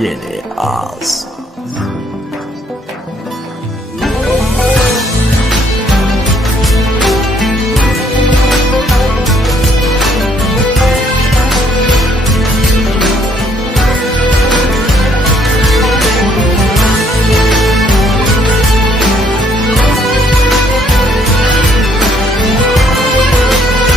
Yeni ağız.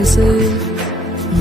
Bize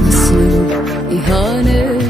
Nasıl ihanet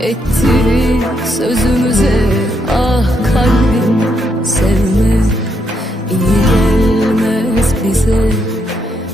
etti sözümüze Ah kalbim sevme iyi gelmez bize.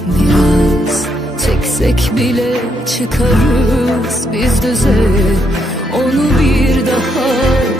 Biraz çeksek bile çıkarız biz düze. Onu bir daha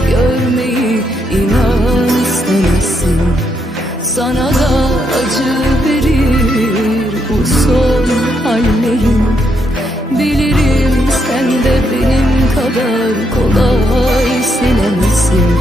görmeyi inan istemezsin. Sana da acı verir kadar kolay silemezsin.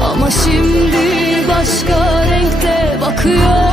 Ama şimdi başka renkte bakıyor